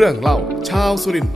เรื่องเล่าชาวสุรินทร์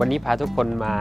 วันนี้พาทุกคนมา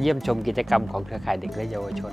เยี่ยมชมกิจกรรมของเครือข่ายเด็กและเยาวชน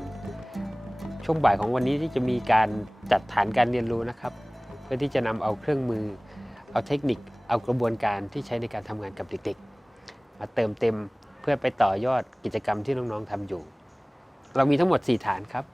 ช่วงบ่ายของวันนี้ที่จะมีการจัดฐานการเรียนรู้นะครับ เพื่อที่จะนำเอาเครื่องมือ เอาเทคนิค เอากระบวนการที่ใช้ในการทำงานกับเด็กๆ มาเติมเต็ม พื่อไปต่อยอดกิจกรรมที่น้องๆทำอยู่ เรามีทั้งหมด 4 ฐานครับ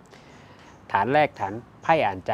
ฐานแรกฐานไพ่อ่านใจ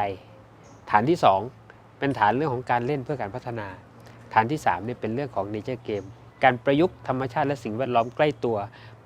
ฐานที่ 2 เป็นฐานเรื่องของการเล่นเพื่อการพัฒนา ฐานที่3เนี่ยเป็นเรื่องของ nature game การประยุกต์ธรรมชาติและสิ่งแวดล้อมใกล้ตัว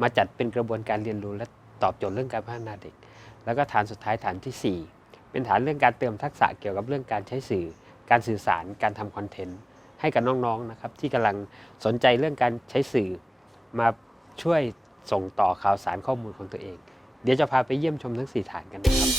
มาจัดเป็นกระบวนการเรียนรู้และตอบโจทย์เรื่องการพัฒนาเด็ก แล้วก็ฐานสุดท้ายฐานทีสี่4 เป็นฐานเรื่องการเติมทักษะเกี่ยวกับเรื่องการใช้สื่อ การสื่อสาร การทำคอนเทนต์ให้กับน้องๆนะครับที่กำลังสนใจเรื่องการใช้สื่อมา ช่วยส่งต่อข่าวสารข้อมูลของตัวเอง เดี๋ยวจะพาไปเยี่ยมชมทั้ง 4 ฐานกันนะครับ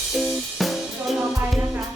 โดยต่อไปนะคะ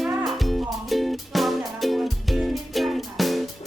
ถ้าของเราแต่ละคนยื่นให้เพื่อนค่ะ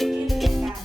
ยื่นเรียนกัน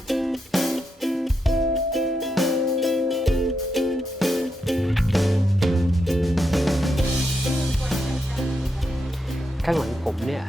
ข้างหลังผมเนี่ย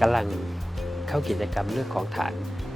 กำลังเข้ากิจกรรมเรื่องของฐาน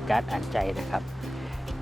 การ์ดอ่านใจนะครับ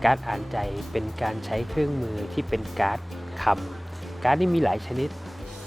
การ์ดอ่านใจเป็นการใช้เครื่องมือที่เป็นการ์ดคำการ์ดนี่มีหลายชนิด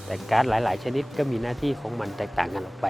แต่การ์ดหลาย ๆ ชนิดก็มีหน้าที่ของมันแตกต่างกันออกไป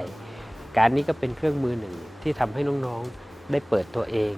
การ์ดนี้ก็เป็นเครื่องมือหนึ่งที่ทำให้น้องๆได้เปิดตัวเอง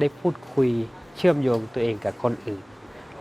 ได้พูดคุยเชื่อมโยงตัวเองกับคนอื่น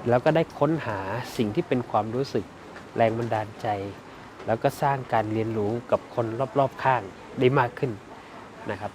แล้วก็ได้ค้นหาสิ่งที่เป็นความรู้สึก แรงบันดาลใจ แล้วก็สร้างการเรียนรู้กับคนรอบๆข้างได้มากขึ้นนะครับ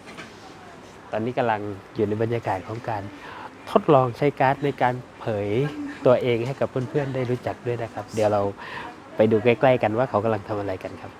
ตอนนี้กำลังอยู่ในบรรยากาศของการ ทดลองใช้การ์ดในการเผยตัวเองให้กับเพื่อนๆได้รู้จักด้วยนะครับ เดี๋ยวเราไปดูใกล้ ๆ กันว่าเขากำลังทำอะไรกันครับ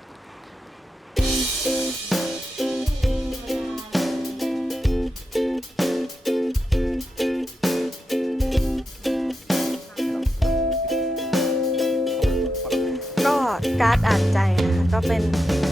ก็การ์ดอ่านใจนะคะก็เป็น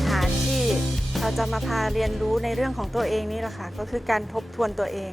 ฐานที่เราจะมาพาเรียนรู้ในเรื่องของตัวเองนี่แหละค่ะก็คือการทบทวนตัวเอง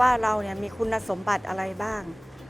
ว่าเราเนี่ยมีคุณสมบัติอะไรบ้าง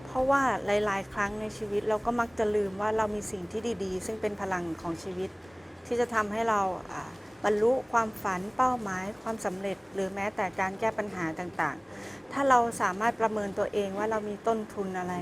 เพราะว่าหลาย ๆ ครั้งในชีวิตเราก็มักจะลืมว่าเรามีสิ่งที่ดี ๆ ซึ่งเป็นพลังของชีวิต ที่จะทำให้เราบรรลุความฝันเป้าหมาย ความสำเร็จ หรือแม้แต่การแก้ปัญหาต่าง ๆ ถ้าเราสามารถประเมินตัวเองว่าเรามีต้นทุนอะไร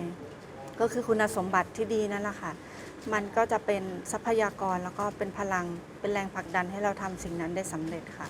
ก็คือคุณสมบัติที่ดีนั่นแหละค่ะมันก็จะเป็นทรัพยากรแล้วก็เป็นพลังเป็นแรงผลักดันให้เราทำสิ่งนั้นได้สำเร็จค่ะ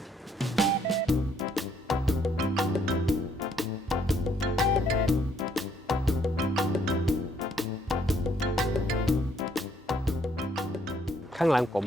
ข้างหลังผม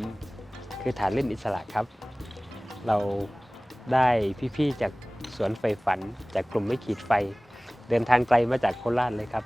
คือฐานเล่นอิสระครับ เราได้พี่ๆจากสวนไฟฝัน จากกลุ่มไม่ขีดไฟ เดินทางไกลมาจากโคราชเลยครับ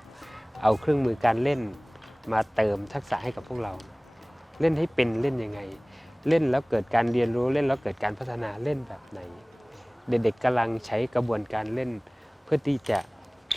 เอาเครื่องมือการเล่นมาเติมทักษะให้กับพวกเรา เล่นให้เป็นเล่นยังไง เล่นแล้วเกิดการเรียนรู้เล่นแล้วเกิดการพัฒนาเล่นแบบไหน เด็กๆกำลังใช้กระบวนการเล่น เพื่อที่จะ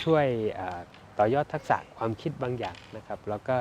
ช่วยต่อยอดทักษะความคิดบางอย่างนะครับ แล้วก็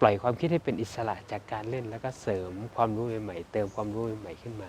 ปล่อยความคิดให้เป็นอิสระจากการเล่น แล้วก็เสริมความรู้ใหม่ๆเติมความรู้ใหม่ๆขึ้นมา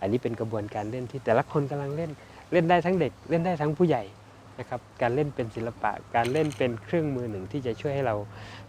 อันนี้เป็นกระบวนการเล่นที่แต่ละคนกำลังเล่นเล่นได้ทั้งเด็กเล่นได้ทั้งผู้ใหญ่นะครับการเล่นเป็นศิลปะการเล่นเป็นเครื่องมือหนึ่งที่จะช่วยให้เรา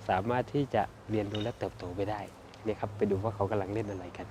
สามารถที่จะเรียนรู้และเติบโตไปได้เนี่ยครับไปดูว่าเขากำลังเล่นอะไรกัน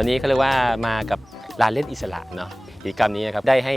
วันนี้เขาเรียกว่ามากับลานเล่นอิสระเนาะกิจกรรมนี้นะครับได้ให้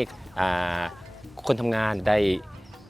คนทำงานได้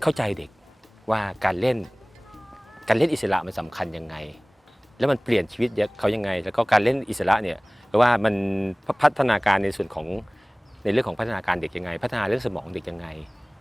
เข้าใจเด็กว่าการเล่น การเล่นอิสระมันสำคัญยังไง แล้วมันเปลี่ยนชีวิตเขายังไง แล้วก็การเล่นอิสระเนี่ยแปลว่ามันพัฒนาการในส่วนของในเรื่องของพัฒนาการเด็กยังไง พัฒนาเรื่องสมองเด็กยังไง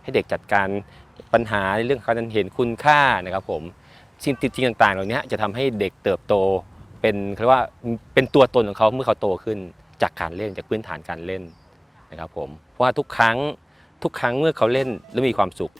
ให้เด็กจัดการปัญหาในเรื่องของการเห็นคุณค่านะครับผมสิ่งจริงต่างๆ เหล่านี้จะทำให้เด็กเติบโต เป็นเรียกว่าเป็นตัวตนของเขาเมื่อเขาโตขึ้นจากการเล่นจากพื้นฐานการเล่นนะครับผมเพราะว่าทุกครั้งทุกครั้งเมื่อเขาเล่นแล้วมีความสุข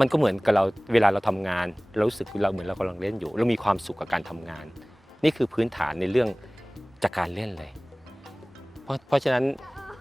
มันก็เหมือนกับเราเวลาเราทำงานเรารู้สึกเราเหมือนเรากำลังเล่นอยู่เรามีความสุขกับการทำงาน นี่คือพื้นฐานในเรื่องจากการเล่นเลย เพราะเพราะฉะนั้น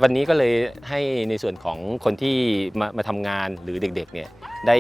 วันนี้ก็เลยให้ในส่วนของคนที่มามาทำงานหรือเด็กๆเนี่ยได้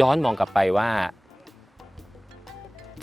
ย้อนมองกลับไปว่า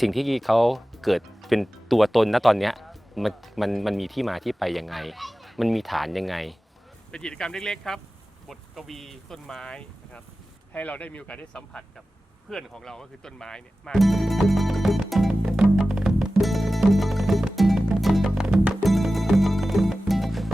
สิ่งที่เขาเกิด เป็นตัวตนณตอนเนี้ยมันมันมันมีที่มาที่ไปยังไง มันมีฐานยังไง เป็นกิจกรรมเล็กๆครับ บทกวีต้นไม้นะครับ ให้เราได้มีโอกาสได้สัมผัสกับเพื่อนของเราก็คือต้นไม้เนี่ยมากขึ้น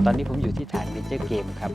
ตอนนี้ผมอยู่ที่ฐานเมเจอร์เกมครับ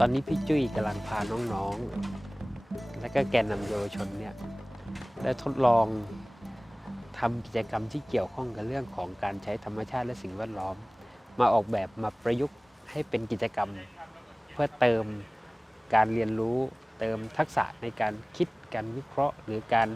ตอนนี้พี่จุ้ยกำลังพาน้องๆ และก็แกนนำเยาวชนเนี่ยได้ทดลอง ทำกิจกรรมที่เกี่ยวข้องกับเรื่องของการใช้ธรรมชาติและสิ่งแวดล้อม มาออกแบบมาประยุกต์ให้เป็นกิจกรรม เพื่อเติมการเรียนรู้เติมทักษะในการคิดการวิเคราะห์ หรือการ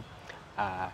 า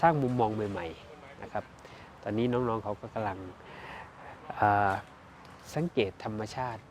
สร้างมุมมองใหม่ๆนะครับ ตอนนี้น้องๆเขาก็กำลังสังเกตธรรมชาติ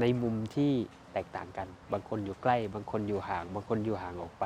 ในมุมที่แตกต่างกัน บางคนอยู่ใกล้ บางคนอยู่ห่าง บางคนอยู่ห่างออกไป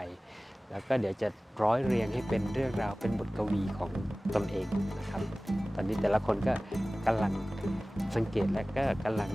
แล้วก็เดี๋ยวจะร้อยเรียงให้เป็นเรื่องราวเป็นบทกวีของตนเองนะครับ ตอนนี้แต่ละคนก็กำลังสังเกตและก็กำลัง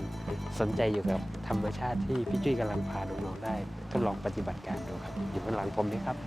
สนใจอยู่กับธรรมชาติที่พี่จุ้ยกำลังพาน้องๆได้ทดลองปฏิบัติการดูครับ อยู่ข้างหลังผมนี่ครับ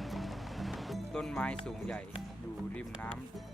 ต้นไม้สูงใหญ่อยู่ริมน้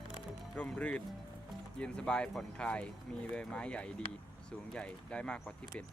ำร่มรื่น เย็นสบายผ่อนคลาย มีใบไม้ใหญ่ดี สูงใหญ่ได้มากกว่าที่เป็น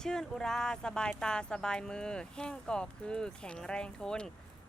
ชื่นอุรา สบายตาสบายมือ แห้งกอบคือแข็งแรงทน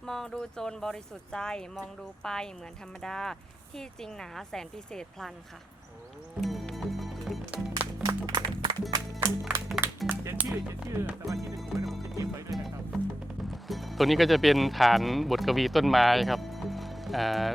มองดูจนบริสุทธิ์ใจ มองดูไปเหมือนธรรมดา ที่จริงหนาแสนพิเศษพลันค่ะ เขียนชื่อเขียนชื่อสมาชิกในกลุ่มนะผมจะเก็บไว้ด้วยนะครับ ตัวนี้ก็จะเป็นฐานบทกวีต้นไม้ครับอ่า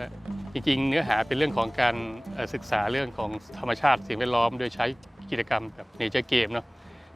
จริงๆ เนื้อหาเป็นเรื่องของการเอ่อศึกษาเรื่องของธรรมชาติสิ่งแวดล้อม โดยใช้กิจกรรมแบบเนเจอร์เกมเนาะ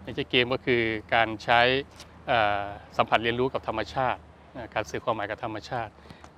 เนเจอร์เกมก็คือการใช้สัมผัสเรียนรู้กับธรรมชาติ การสื่อความหมายกับธรรมชาติ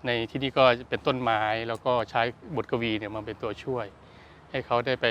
ในที่นี้ก็เป็นต้นไม้แล้วก็ใช้บทกวีเนี่ยมาเป็นตัวช่วย ให้เขาได้ไป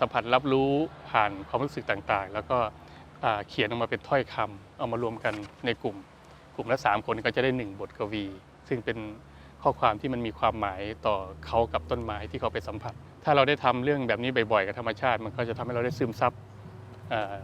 สัมผัสรับรู้ผ่านความรู้สึกต่างๆ แล้วก็เขียนออกมาเป็นถ้อยคำเอามารวมกันในกลุ่ม กลุ่มละสามคนก็จะได้หนึ่งบทกวี ซึ่งเป็นข้อความที่มันมีความหมายต่อเขากับต้นไม้ที่เขาไปสัมผัส ถ้าเราได้ทำเรื่องแบบนี้บ่อยๆ กับธรรมชาติ มันก็จะทำให้เราได้ซึมซับ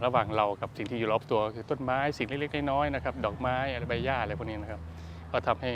ระหว่างเรากับสิ่งที่อยู่รอบตัวคือต้นไม้สิ่งเล็กๆน้อยๆนะครับดอกไม้อะไรใบหญ้าอะไรพวกนี้นะครับก็ทำให้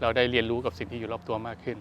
เราได้เรียนรู้กับสิ่งที่อยู่รอบตัวมากขึ้น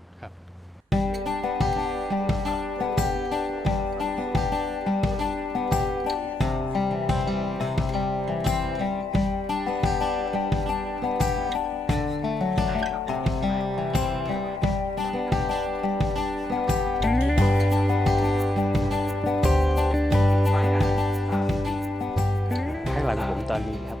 อนนี้ครับ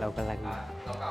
เรากำลัง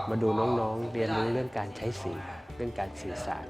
มาดูน้องๆ เรียนรู้เรื่องการใช้สื่อเรื่องการสื่อสาร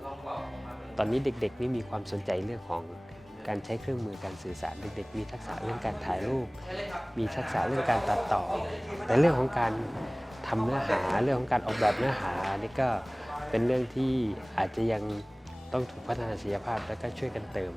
ตอนนี้เด็กๆนี่มีความสนใจเรื่องของการใช้เครื่องมือการสื่อสารเด็กๆ มีทักษะเรื่องการถ่ายรูป มีทักษะเรื่องการตัดต่อ แต่เรื่องของการทำเนื้อหาเรื่องของการออกแบบเนื้อหานี่ก็เป็นเรื่องที่อาจจะยังต้องถูกพัฒนาศักยภาพและก็ช่วยกันเติม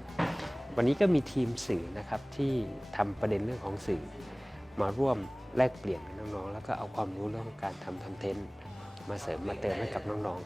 วันนี้ก็มีทีมสื่อนะครับที่ทำประเด็นเรื่องของสื่อมาร่วม แลกเปลี่ยนกับน้องๆ แล้วก็เอาความรู้เรื่องการทำคอนเทนต์มาเสริมมาเติมให้กับน้อง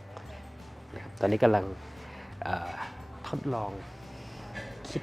ๆนะครับตอนนี้กำลังทดลองคิด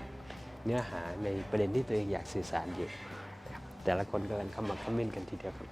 เนื้อหาในประเด็นที่ตัวเองอยากสื่อสารอยู่ แต่ละคนก็กันเข้ามาคอมเมนต์กันทีเดียวครับ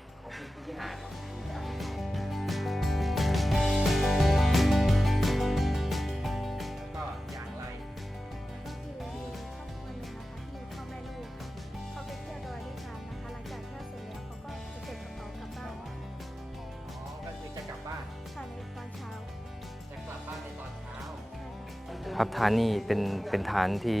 ครับฐานนี่เป็นเป็นฐานที่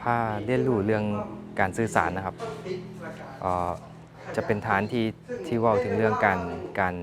พาเรียนรู้เรื่องการสื่อสารนะครับเอ่อจะเป็นฐานที่ที่ว่าถึงเรื่องการการ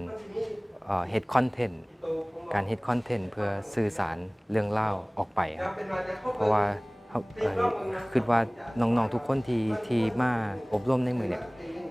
เฮดคอนเทนต์การเฮดคอนเทนต์เพื่อสื่อสารเรื่องเล่าออกไปครับเพราะว่าเขาเอ่อคิดว่าน้องๆทุกคนที่ที่มาอบรมในมือเนี่ย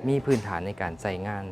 มีพื้นฐานในการใส่งาน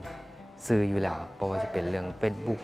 สื่ออยู่แล้วเพราะว่าจะเป็นเรื่อง Facebook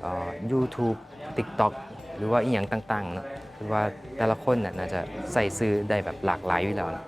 เอ่อ YouTube TikTok หรือว่าอีหยังต่างๆเนอะ คือว่าแต่ละคนน่ะน่าจะใส่ซื้อได้แบบหลากหลายอยู่แล้วนะ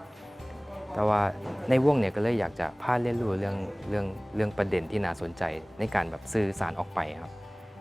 แต่ว่าในวงเนี่ยก็เลยอยากจะพาเรียนรู้เรื่องเรื่องเรื่องประเด็นที่น่าสนใจในการแบบสื่อสารออกไปครับ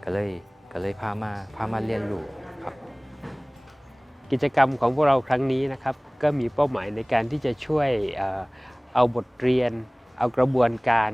ก็เลยก็เลยพามาพามาเรียนรู้ครับ กิจกรรมของพวกเราครั้งนี้นะครับ ก็มีเป้าหมายในการที่จะช่วยเอ่อเอาบทเรียน เอากระบวนการ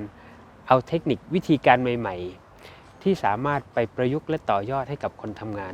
เอาเทคนิควิธีการใหม่ ๆ ที่สามารถไปประยุกต์และต่อยอดให้กับคนทำงาน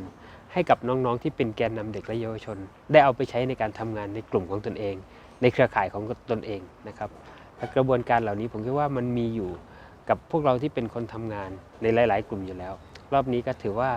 ให้กับน้องๆ ที่เป็นแกนนำเด็กและเยาวชน ได้เอาไปใช้ในการทำงานในกลุ่มของตนเอง ในเครือข่ายของตนเองนะครับกระบวนการเหล่านี้ผมคิดว่ามันมีอยู่กับพวกเราที่เป็นคนทำงานในหลาย ๆ กลุ่มอยู่แล้ว รอบนี้ก็ถือว่า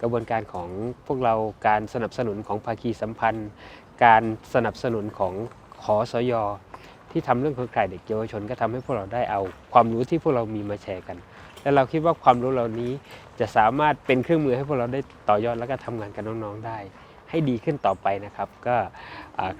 กระบวนการของพวกเราการสนับสนุนของภาคีสัมพันธ์ การสนับสนุนของขอสยที่ทำเรื่องเครือข่ายเด็กเยาวชน ก็ทำให้พวกเราได้เอาความรู้ที่พวกเรามีมาแชร์กัน และเราคิดว่าความรู้เหล่านี้จะสามารถเป็นเครื่องมือให้พวกเราได้ต่อยอดแล้วก็ทำงานกับน้องๆได้ ให้ดีขึ้นต่อไปนะครับ ก็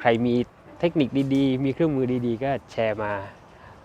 ใครมีเทคนิคดีๆ มีเครื่องมือดีๆ ก็แชร์มา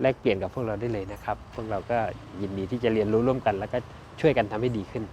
แลกเปลี่ยนกับพวกเราได้เลยนะครับ พวกเราก็ยินดีที่จะเรียนรู้ร่วมกัน แล้วก็ช่วยกันทำให้ดีขึ้น